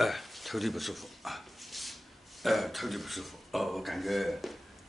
哎，头顶不舒服啊，呃，头顶不舒服，哦，我感觉，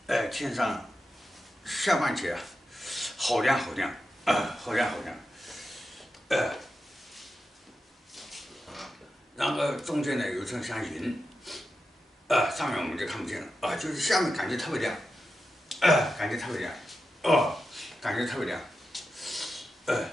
哎，天上下半截啊，好亮好亮，啊，好亮好亮，呃，然后中间呢有一层像云，啊，上面我们就看不见了，啊，就是下面感觉特别亮，啊，感觉特别亮，哦，感觉特别亮，呃。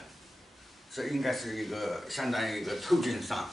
这应该是一个相当于一个透镜上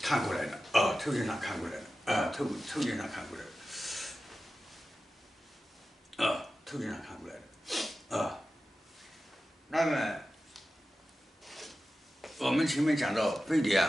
看过来的，透镜上看过来的，啊，透透镜上看过来的，啊，透镜上看过来的，啊，那么我们前面讲到飞碟啊，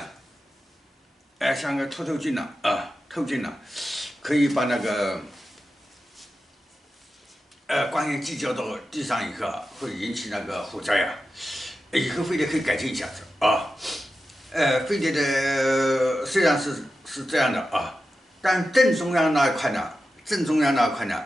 哎，像个透透镜呢，啊，透镜呢，可以把那个，呃，光线聚焦到地上以后，会引起那个火灾啊。以后飞碟可以改进一下子啊，呃，飞碟的虽然是是这样的啊，但正中央那一块呢，正中央那一块呢，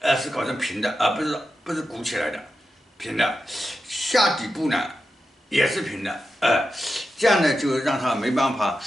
呃，是搞成平的啊，不是不是鼓起来的，平的，下底部呢也是平的，呃，这样呢就让它没办法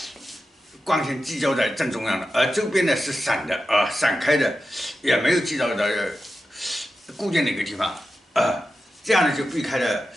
光线聚焦在正中央的，而周边呢是散的啊，散开的，也没有聚焦到固定的一个地方啊，这样呢就避开了。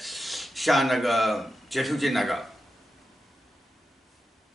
像那个接触镜那个，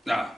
那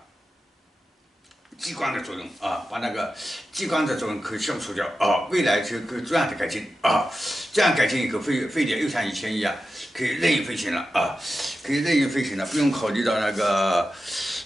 激光的作用啊，把那个激光的作用可以消除掉啊，未来就可以这样的改进啊，这样改进以后飞飞碟又像以前一样可以任意飞行了啊，可以任意飞行了，不用考虑到那个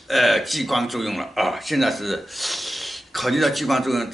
呃激光作用了啊，现在是考虑到激光作用，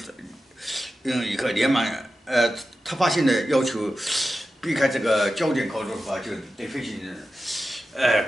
用以后连忙呃突发性的要求。避开这个焦点高度的话，就对飞行，呃，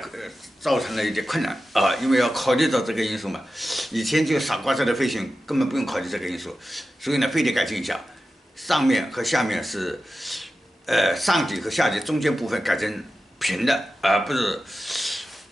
造成了一点困难。啊，因为要考虑到这个因素嘛。以前就傻瓜式的飞行，根本不用考虑这个因素，所以呢，非得改进一下，上面和下面是，呃，上底和下底中间部分改成平的，而不是，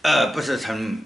呃，不是成，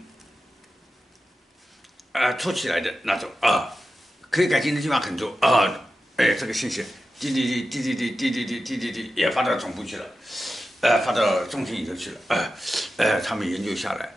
呃，凸起来的那种。啊，可以改进的地方很多。啊，哎，这个信息。滴滴滴滴滴滴滴滴滴滴滴滴也发到总部去了，呃，发到中心里头去了，呃，呃，他们研究下来，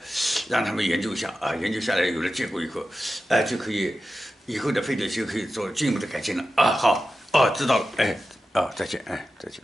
让他们研究一下啊，研究下来有了结果以后，呃，就可以以后的飞碟就可以做进一步的改进了啊。好，哦，知道了，哎，哦，再见，哎，再见。